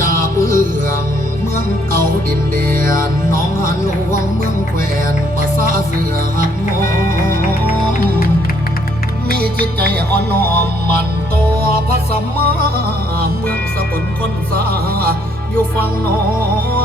จ่าเปืองเมืองเก่าดินแดนน้องหันหลวงเมืองแควนภาษาเสือหักหอมมีจิตใจอ่อนน้อมมันตัวพระสัมมาเมืองสกลคนสาอยู่ฝั่งน้อ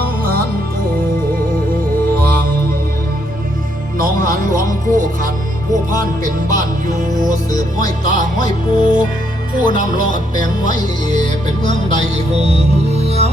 งหันปวงน้องหันหลวงผู้ขันผู้พ่านเป็นบ้านอยู่สืบห้อยตาห้อยปู ผู้นำรอดแปลงไว้เป็นเมืองใดหงเมือง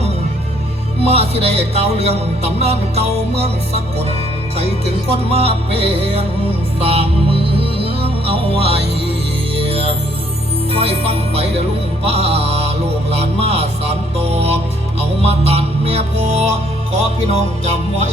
มาสิได้เก่าเรื่องตำนานเก่าเมืองสกลใส่ถึงคนมาเป็นสางเมืองเอาไว้ค่อยฟังไปเดี๋ยวลุงป้าลูกหลานมาสานต่อเอามาตัดแม่พ่อขอพี่น้องจำไว้